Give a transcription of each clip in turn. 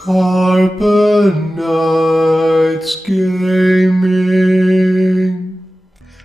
Carbon Knights Gaming.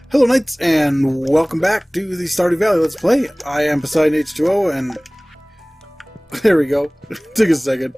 Hello, Knights, and welcome back to the Stardew Valley Let's Play. I am Poseidon H2O, and there we go. Took a second.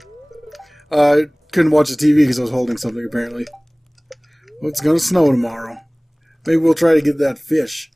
I uh, couldn't watch the TV because I was holding something, apparently. Well, it's gonna snow tomorrow. Maybe we'll try to get that fish.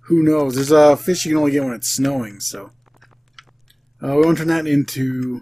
Who knows? There's a fish you can only get when it's snowing, so... Uh, we want to turn that into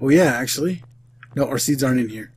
Oh yeah, actually. No, our seeds aren't in here.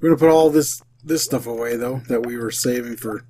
We're gonna put all this this stuff away though that we were saving for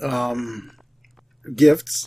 um gifts.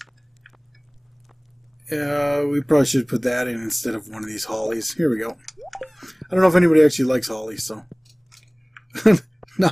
Uh, we probably should put that in instead of one of these hollies. Here we go. I don't know if anybody actually likes holly, so no,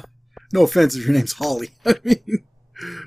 no offense if your name's Holly. I mean,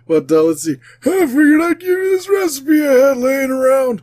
but uh, let's see. I figured I'd give you this recipe I had laying around.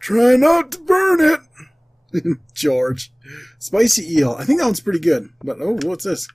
Try not to burn it. George. Spicy eel. I think that one's pretty good. But, oh, what's this?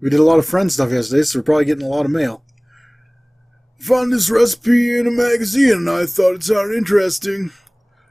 We did a lot of friend stuff yesterday, so we're probably getting a lot of mail. Found this recipe in a magazine, and I thought it sounded interesting.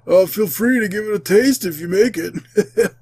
Uh, feel free to give it a taste if you make it.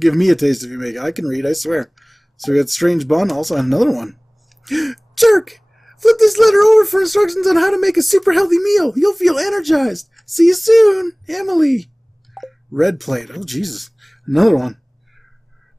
give me a taste if you make it. I can read, I swear. So we got Strange Bun, also another one. Jerk! Flip this letter over for instructions on how to make a super healthy meal. You'll feel energized. See you soon, Emily. Red plate. Oh, Jesus. Another one.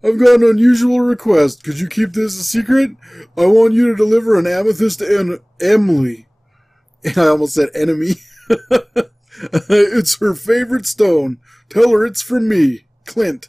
I've got an unusual request. Could you keep this a secret? I want you to deliver an amethyst to en- Emily. And I almost said enemy. it's her favorite stone. Tell her it's from me, Clint.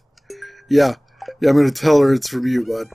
Yeah, yeah, I'm gonna tell her it's from you, bud.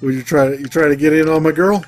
Will you try to you try to get in on my girl?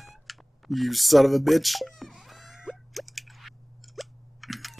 You son of a bitch.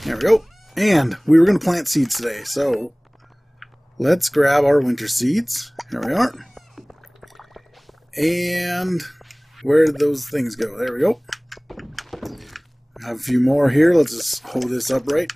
There we go. And we were going to plant seeds today, so let's grab our winter seeds. Here we are. And where did those things go? There we go. I have a few more here. Let's just hold this upright.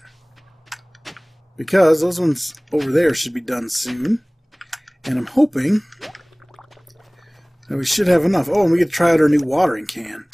Because those ones over there should be done soon. And I'm hoping that we should have enough. Oh, and we get to try out our new watering can.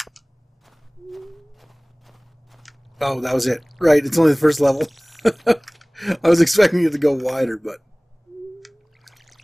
Oh, that was it. Right, it's only the first level. I was expecting it to go wider, but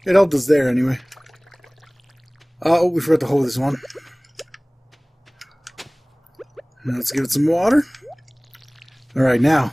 it helped us there anyway. Uh, oh, we forgot to hold this one. Now let's give it some water. Alright, now.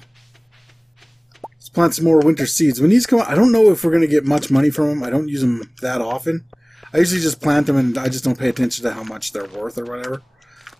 Let's plant some more winter seeds. When these come out, I don't know if we're going to get much money from them. I don't use them that often. I usually just plant them and I just don't pay attention to how much they're worth or whatever.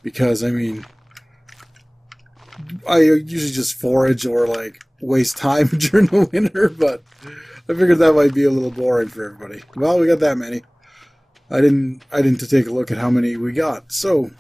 Because, I mean, I usually just forage or like waste time during the winter, but I figured that might be a little boring for everybody. Well, we got that many. I didn't I didn't take a look at how many we got. So,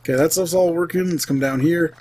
okay, that stuff's all working. Let's come down here.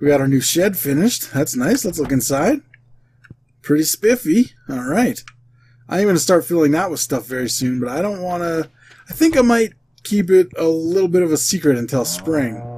We got our new shed finished. That's nice. Let's look inside. Pretty spiffy. All right. I'm going to start filling that with stuff very soon, but I don't want to... I think I might keep it a little bit of a secret until spring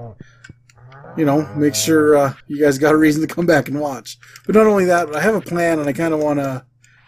you know, make sure uh, you guys got a reason to come back and watch. But not only that, I have a plan, and I kind of want to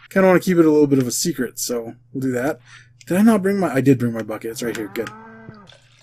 kind of want to keep it a little bit of a secret. So we'll do that. Did I not bring my? I did bring my bucket. It's right here. Good.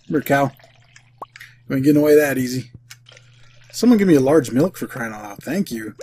Here, cow. You ain't getting away that easy. Someone give me a large milk for crying out loud. Thank you.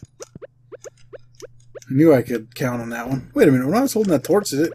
I knew I could count on that one. Wait a minute. When I was holding that torch, did it?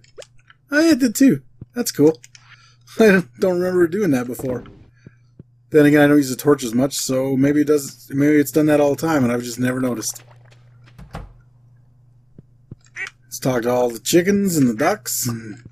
I did too. That's cool. I don't remember doing that before. Then again, I don't use the torch as much, so maybe it does. Maybe it's done that all the time, and I've just never noticed. Let's talk to all the chickens and the ducks. And...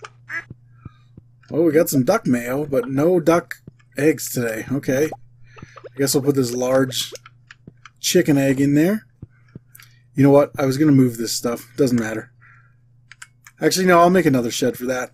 Oh, we got some duck mayo, but no duck eggs today. Okay. I guess I'll put this large chicken egg in there. You know what? I was going to move this stuff. Doesn't matter. Actually, no, I'll make another shed for that.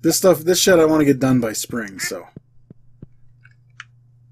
This stuff, this shed I want to get done by spring, so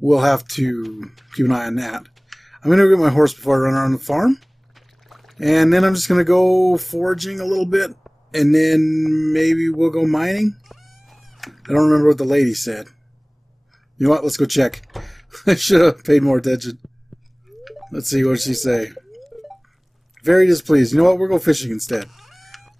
we'll have to keep an eye on that. I'm going to get my horse before I run around the farm. And then I'm just going to go foraging a little bit. And then maybe we'll go mining. I don't remember what the lady said. You know what? Let's go check. I should have paid more attention. Let's see what she say. Very displeased. You know what? We'll go fishing instead.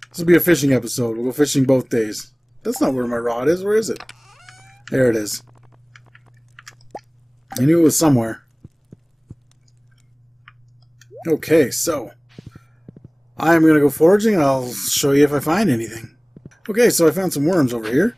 This will be a fishing episode. We'll go fishing both days. That's not where my rod is. Where is it? There it is. I knew it was somewhere. Okay, so I'm going to go foraging and I'll show you if I find anything. Okay, so I found some worms over here.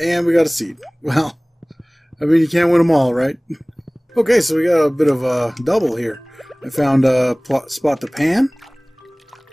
And we got a seed. Well, I mean, you can't win them all, right? Okay, so we got a bit of a double here. I found a spot to pan.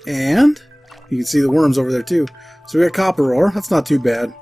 And you can see the worms over there too. So we got copper ore. That's not too bad.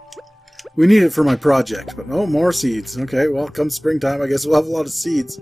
We need it for my project. But no more seeds. Okay, well, come springtime, I guess we'll have a lot of seeds.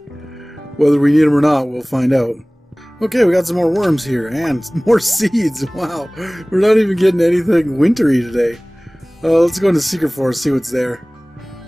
Whether we need them or not, we'll find out. Okay, we got some more worms here. And more seeds. Wow. We're not even getting anything wintry today. Uh, let's go into Secret Forest, see what's there.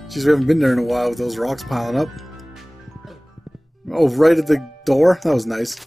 Jeez, we haven't been there in a while with those rocks piling up. Oh, right at the door? That was nice.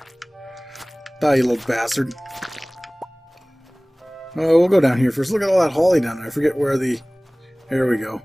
Die, you little bastard. Oh, we'll go down here first. Look at all that holly down there. I forget where the... There we go.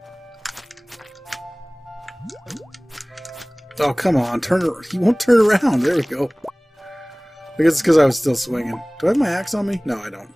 Oh, come on. Turn. He won't turn around. There we go. I guess it's because I was still swinging. Do I have my axe on me? No, I don't.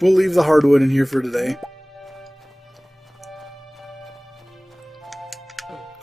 We'll leave the hardwood in here for today.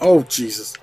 Oh, Jesus.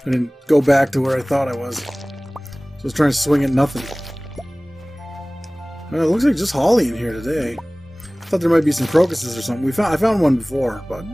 I didn't go back to where I thought I was. I was trying to swing at nothing. Well, it looks like just holly in here today. Thought there might be some crocuses or something. We found I found one before, but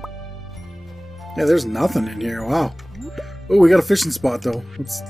yeah, there's nothing in here. Wow. Oh, we got a fishing spot though. Let's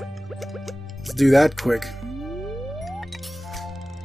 let's do that quick.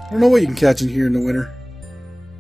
I don't know what you can catch in here in the winter,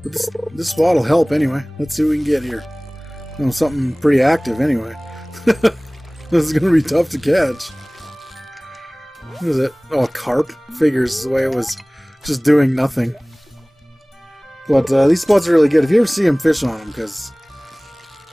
but this this spot will help anyway. Let's see what we can get here. You know, something pretty active anyway. This is to be tough to catch. What is it? Oh, carp? Figures the way it was just doing nothing. But uh, these spots are really good. If you ever see him fish on them, because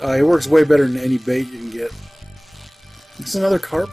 uh, it works way better than any bait you can get. It's another carp.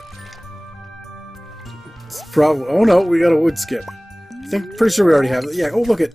It's probably. Oh no, we got a Woodskip. I think pretty sure we already have it. Yeah. Oh look at.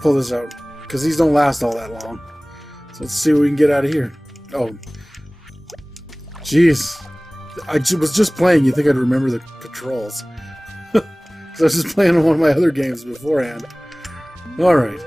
Pull this out because these don't last all that long. So let's see what we can get out of here. Oh, Jeez. I was just playing, you think I'd remember the controls. Because I was just playing on one of my other games beforehand. Alright.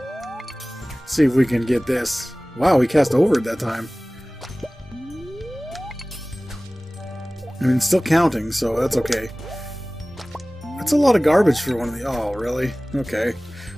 See if we can get this. Wow, we cast over at that time. I mean, still counting, so that's okay. That's a lot of garbage for one of the... Oh, really? Okay.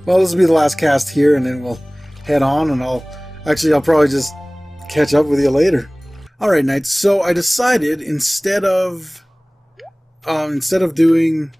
Well, this will be the last cast here, and then we'll head on, and I'll... Actually, I'll probably just catch up with you later. Alright, Knights, so I decided instead of um, instead of doing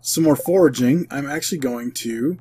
some more foraging, I'm actually going to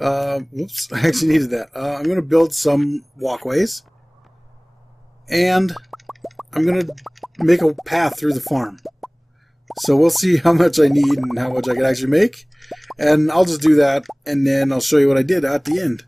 uh, whoops, I actually needed that. Uh, I'm going to build some walkways and I'm going to make a path through the farm. So we'll see how much I need and how much I can actually make. And I'll just do that, and then I'll show you what I did at the end.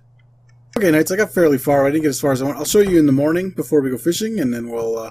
Okay, Knights, I got fairly far. I didn't get as far as I want. I'll show you in the morning before we go fishing, and then we'll uh,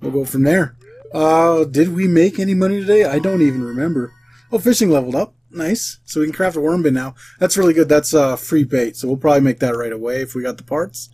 we'll go from there. Uh, did we make any money today? I don't even remember. Oh, fishing leveled up. Nice. So we can craft a worm bin now. That's really good. That's uh, free bait, so we'll probably make that right away if we got the parts.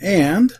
And...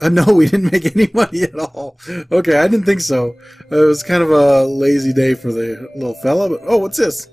Uh, no, we didn't make any money at all. Okay, I didn't think so. Uh, it was kind of a lazy day for the little fella, but... Oh, what's this?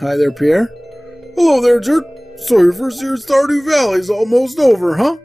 Hi there, Pierre. Hello there, jerk. So your first year at Stardew Valley's almost over, huh?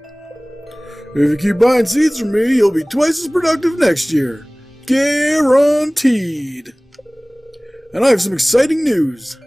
If you keep buying seeds from me, you'll be twice as productive next year. Guaranteed. And I have some exciting news.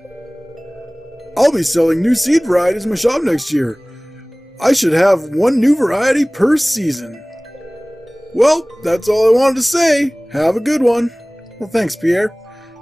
I'll be selling new seed varieties in my shop next year. I should have one new variety per season. Well, that's all I wanted to say. Have a good one. Well, thanks, Pierre.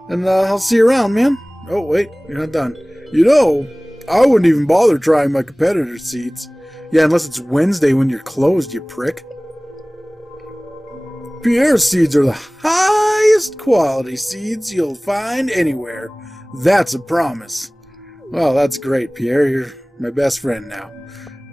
And uh, I'll see you around, man. Oh, wait, you're not done. You know, I wouldn't even bother trying my competitor's seeds. Yeah, unless it's Wednesday when you're closed, you prick. Pierre's seeds are the highest quality seeds you'll find anywhere. That's a promise. Well, that's great, Pierre. You're my best friend now.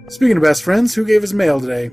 Speaking of best friends, who gave us mail today?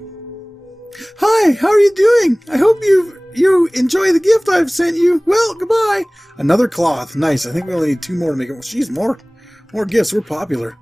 Hi, how are you doing? I hope you you enjoy the gift I've sent you. Well, goodbye. Another cloth. Nice. I think we only need two more to make it. Well, she's more. More gifts. We're popular.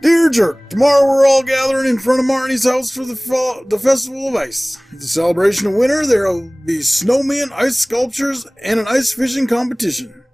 Dear Jerk, tomorrow we're all gathering in front of Marnie's house for the fall, the Festival of Ice. The celebration of winter, there'll be snowmen, ice sculptures, and an ice fishing competition.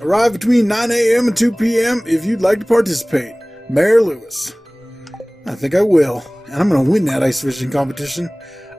Arrive between 9 a.m. and 2 p.m. if you'd like to participate. Mayor Lewis. I think I will, and I'm going to win that ice fishing competition.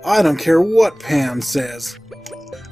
I don't care what Pam says.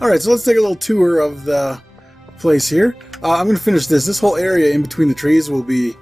Alright, so let's take a little tour of the place here. Uh, I'm going to finish this. This whole area in between the trees will be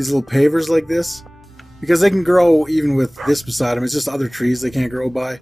these little pavers like this. Because they can grow even with this beside them. It's just other trees they can't grow by.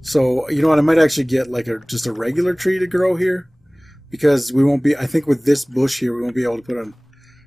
So, you know what? I might actually get like a just a regular tree to grow here. Because we won't be, I think with this bush here, we won't be able to put on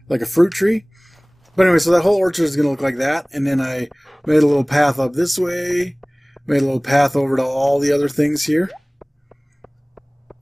like a fruit tree. But anyway, so that whole orchard is going to look like that. And then I made a little path up this way. Made a little path over to all the other things here.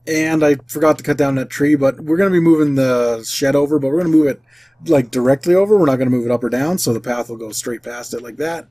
And I forgot to cut down that tree, but we're going to be moving the shed over, but we're going to move it like directly over. We're not going to move it up or down, so the path will go straight past it like that.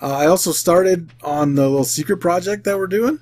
Uh, I also started on the little secret project that we're doing.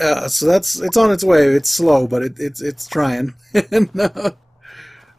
Uh, so that's it's on its way. It's slow, but it, it's it's trying. and, uh,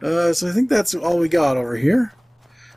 uh, so I think that's all we got over here.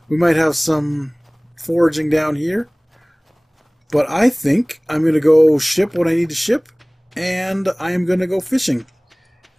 We might have some foraging down here, but I think I'm gonna go ship what I need to ship, and I am gonna go fishing.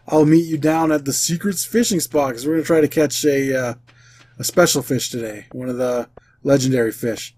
I'll meet you down at the Secrets fishing spot because we're going to try to catch a uh, a special fish today, one of the legendary fish.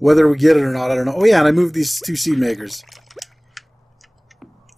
Whether we get it or not, I don't know. Oh yeah, and I moved these two seed makers,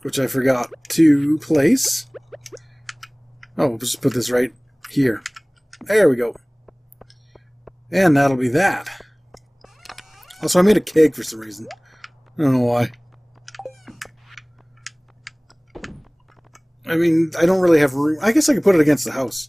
which I forgot to place. Oh, we'll just put this right here. There we go. And that'll be that. Also, I made a cake for some reason. I don't know why. I mean, I don't really have room. I guess I could put it against the house,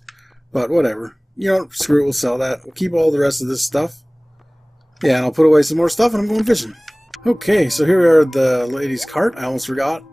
but whatever. You know, screw it. We'll sell that. We'll keep all the rest of this stuff. Yeah, and I'll put away some more stuff, and I'm going fishing. Okay, so here we are the ladies' cart. I almost forgot.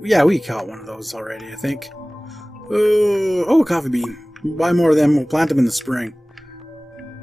Yeah, we caught one of those already, I think. Uh, oh, a coffee bean. Buy more of them. We'll plant them in the spring.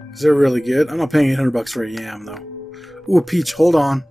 Because they're really good. I'm not paying 800 bucks for a yam, though. Ooh, a peach. Hold on.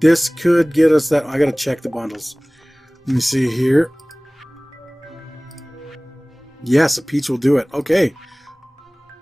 This could get us that. I gotta check the bundles. Let me see here. Yes, a peach will do it. Okay.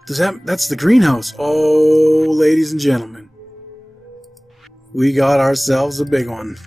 Does that that's the greenhouse. Oh, ladies and gentlemen. We got ourselves a big one.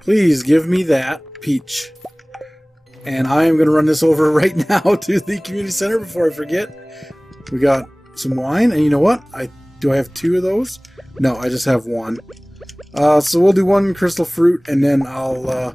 Please give me that peach. And I am going to run this over right now to the community center before I forget. We got some wine, and you know what? I do I have two of those? No, I just have one. Uh, so we'll do one crystal fruit, and then I'll uh,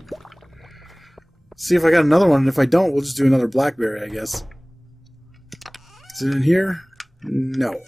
see if I got another one. And if I don't, we'll just do another blackberry, I guess. Is it in here? No.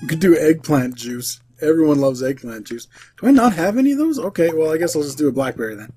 We could do eggplant juice. Everyone loves eggplant juice. Do I not have any of those? Okay, well, I guess I'll just do a blackberry then.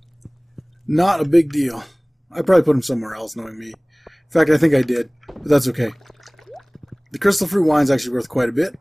Not a big deal. I probably put them somewhere else, knowing me. In fact, I think I did, but that's okay. The crystal fruit wine's actually worth quite a bit.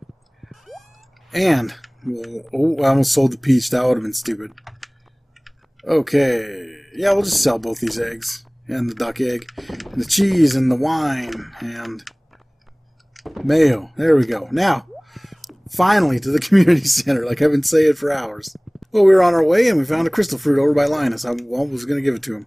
And, well, oh, I almost sold the peach. That would have been stupid. Okay. Yeah, we'll just sell both these eggs. And the duck egg. And the cheese and the wine. And mayo. There we go. Now, finally to the community center, like I've been saying for hours. Well, we were on our way and we found a crystal fruit over by Linus. I was going to give it to him.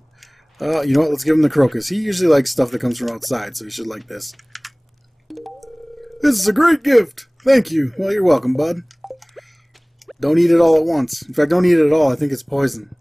Uh, you know what? Let's give him the crocus. He usually likes stuff that comes from outside, so he should like this. This is a great gift. Thank you. Well, you're welcome, bud. Don't eat it all at once. In fact, don't eat it at all. I think it's poison.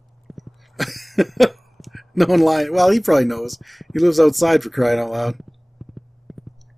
no one lying. Well, he probably knows. He lives outside for crying out loud.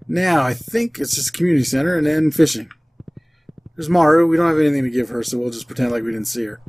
Now, I think it's just community center and then fishing. There's Maru. We don't have anything to give her, so we'll just pretend like we didn't see her.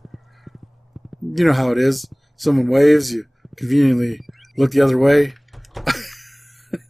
You know how it is. Someone waves, you conveniently look the other way.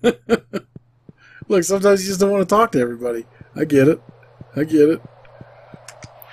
look, sometimes you just don't want to talk to everybody. I get it. I get it.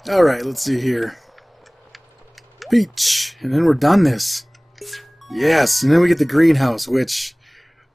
Alright, let's see here. Peach. And then we're done this. Yes, and then we get the greenhouse, which...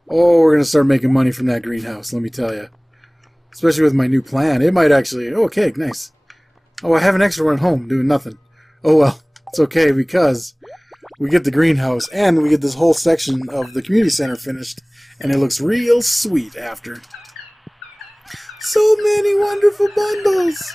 Oh, we're going to start making money from that greenhouse, let me tell you. Especially with my new plan. It might actually... Oh, cake, nice. Oh, I have an extra one at home doing nothing. Oh, well, it's okay because we get the greenhouse and we get this whole section of the community center finished. And it looks real sweet after. So many wonderful bundles!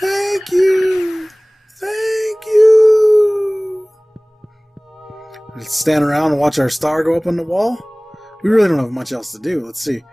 Thank you! Thank you! Let's stand around and watch our star go up on the wall. We really don't have much else to do. Let's see.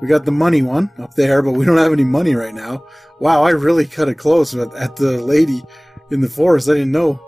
We got the money one up there, but we don't have any money right now. Wow, I really cut it close at, at the lady in the forest. I didn't know.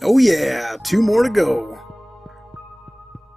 Oh yeah, two more to go.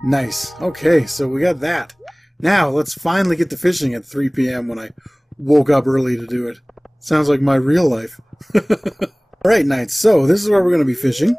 Nice. Okay, so we got that. Now, let's finally get to fishing at 3 p.m. when I woke up early to do it. Sounds like my real life. Alright, Knights, so this is where we're going to be fishing.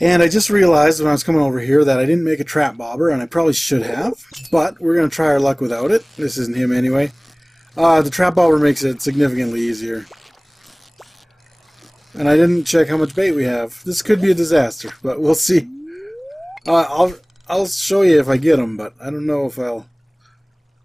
And I just realized when I was coming over here that I didn't make a trap bobber, and I probably should have, but we're going to try our luck without it. This isn't him anyway. Uh, the trap bobber makes it significantly easier. And I didn't check how much bait we have. This could be a disaster, but we'll see. Uh, I'll I'll show you if I get them, but I don't know if I'll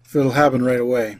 if it'll happen right away.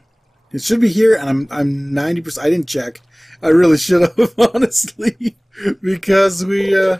It should be here, and I'm I'm ninety percent. I didn't check. I really should have, honestly, because we. Uh,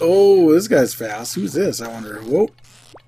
oh, this guy's fast. Who's this? I wonder. Whoa,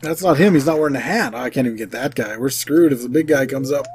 that's not him. He's not wearing a hat. I can't even get that guy. We're screwed if the big guy comes up.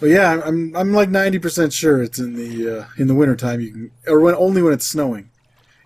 But yeah, I'm I'm like ninety percent sure it's in the uh, in the wintertime. You can or when only when it's snowing.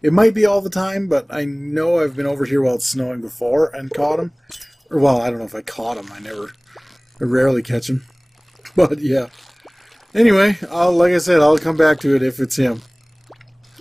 It might be all the time, but I know I've been over here while it's snowing before and caught him. Or well, I don't know if I caught him. I never, I rarely catch him. But yeah. Anyway, I'll like I said, I'll come back to it if it's him.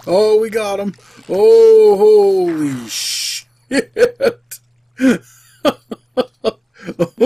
Oh, we got him! Oh, holy shit! okay,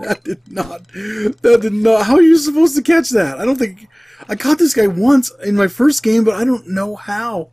that did not. That did not. How are you supposed to catch that? I don't think I caught this guy once in my first game, but I don't know how.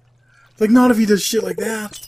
Like, not if he does shit like that.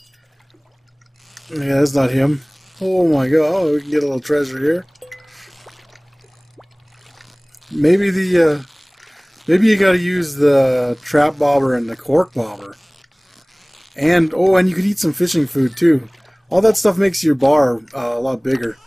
Yeah, that's not him. Oh my god. Oh, we can get a little treasure here. Maybe the, uh, maybe you gotta use the trap bobber and the cork bobber. And, oh, and you could eat some fishing food too. All that stuff makes your bar uh, a lot bigger.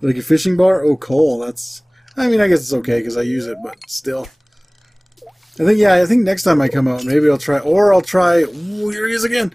Like a fishing bar? Oh, coal. That's, I mean, I guess it's okay because I use it, but still. I think, yeah, I think next time I come out, maybe I'll try, or I'll try, ooh, here he is again.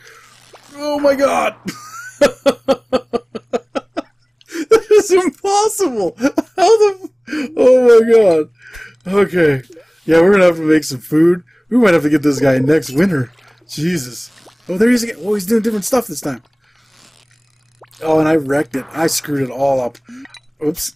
Oh my god! that is impossible! How the, oh my god. Okay. Yeah, we're gonna have to make some food. We might have to get this guy next winter. Jesus. Oh, there he is again. Oh, he's doing different stuff this time. Oh, and I wrecked it. I screwed it all up. Oops.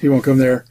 He won't come there.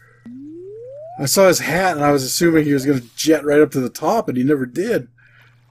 I saw his hat, and I was assuming he was going to jet right up to the top, and he never did.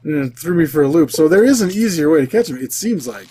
And it threw me for a loop. So there is an easier way to catch him, it seems like.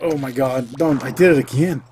Oh my god, don't. I did it again.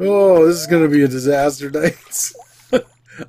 Oh, this is going to be a disaster, Knights.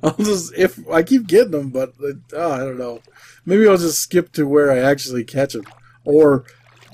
I'll just, if, I keep getting them, but, oh, I don't know. Maybe I'll just skip to where I actually catch them. Or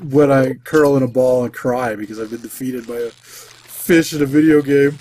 when I curl in a ball and cry because I've been defeated by a fish in a video game.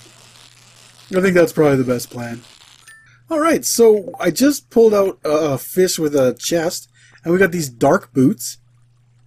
I think that's probably the best plan. Alright, so I just pulled out a fish with a chest, and we got these dark boots,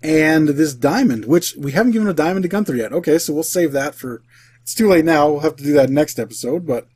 and this diamond, which we haven't given a diamond to Gunther yet. Okay, so we'll save that for... It's too late now, we'll have to do that next episode, but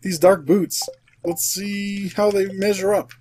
these dark boots, let's see how they measure up.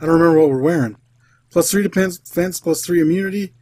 I don't remember what we're wearing. Plus 3 defense, plus 3 immunity.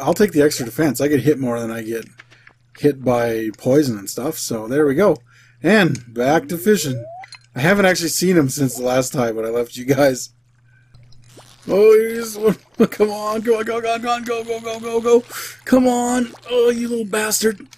I'll take the extra defense. I get hit more than I get hit by poison and stuff, so there we go. And back to fishing. I haven't actually seen him since the last time when I left you guys. Oh, one. Come on, go, go, go, go, go, go, go, go, go. Come on. Oh, you little bastard.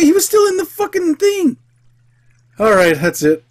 He was still in the fucking thing. Alright, that's it.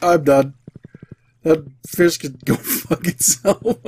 I'm done. That fish could go fuck itself.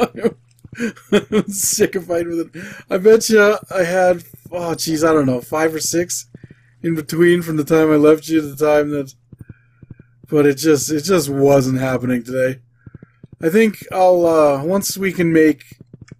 I'm sick of fighting with it. I bet you I had, oh jeez, I don't know, five or six in between from the time I left you to the time that, but it just, it just wasn't happening today. I think I'll, uh, once we can make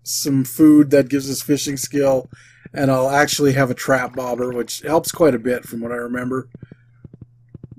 some food that gives us fishing skill, and I'll actually have a trap bobber, which helps quite a bit from what I remember.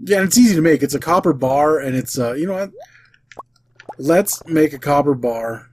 Yeah, and it's easy to make. It's a copper bar, and it's, uh, you know what? Let's make a copper bar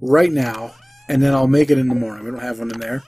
right now, and then I'll make it in the morning. We don't have one in there.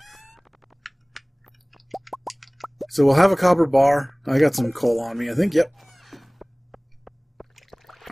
So we'll have a copper bar. I got some coal on me, I think. Yep.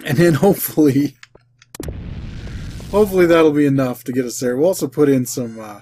And then hopefully, hopefully that'll be enough to get us there. We'll also put in some. Uh,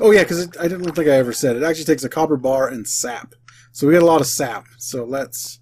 oh yeah, because I didn't think I ever said it. Actually takes a copper bar and sap. So we got a lot of sap. So let's.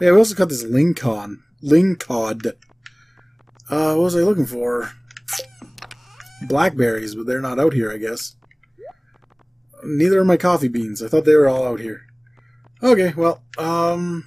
Yeah, we also got this Lingcon. Lingcod. Uh, what was I looking for? Blackberries, but they're not out here, I guess. Neither are my coffee beans. I thought they were all out here. Okay, well, um,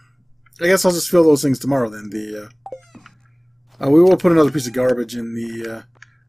I guess I'll just fill those things tomorrow then. The uh, uh, we will put another piece of garbage in the uh,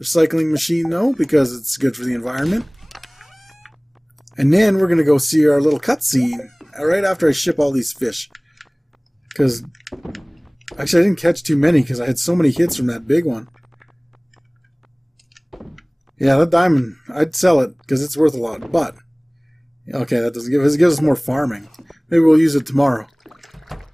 recycling machine, though, because it's good for the environment. And then we're gonna go see our little cutscene uh, right after I ship all these fish, because Actually, I didn't catch too many because I had so many hits from that big one. Yeah, that diamond, I'd sell it because it's worth a lot. But, okay, that doesn't give us, gives us more farming. Maybe we'll use it tomorrow.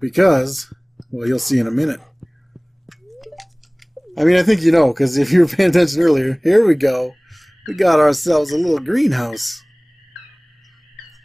Because, well, you'll see in a minute. I mean, I think you know, because if you were paying attention earlier, here we go. We got ourselves a little greenhouse.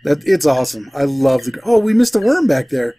That It's awesome. I love the... Oh, we missed a worm back there.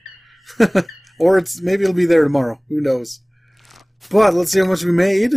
or it's maybe it'll be there tomorrow. Who knows? But let's see how much we made.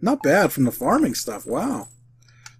Not bad from the farming stuff. Wow.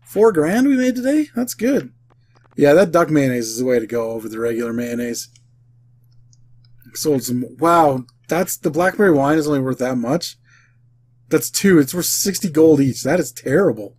Four grand we made today? That's good. Yeah, that duck mayonnaise is the way to go over the regular mayonnaise. Sold some. Wow, that's the blackberry wine is only worth that much. That's two. It's worth 60 gold each. That is terrible.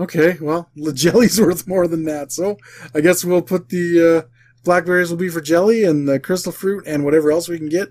Okay, well, the jelly's worth more than that. So I guess we'll put the uh, blackberries will be for jelly, and the crystal fruit and whatever else we can get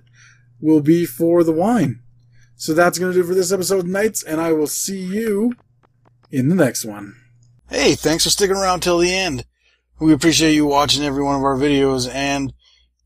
will be for the wine. So that's going to do for this episode of Knights, and I will see you in the next one. Hey, thanks for sticking around till the end. We appreciate you watching every one of our videos, and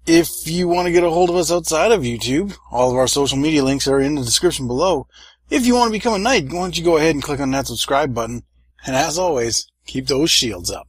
if you want to get a hold of us outside of YouTube, all of our social media links are in the description below. If you want to become a knight, why don't you go ahead and click on that subscribe button, and as always, keep those shields up.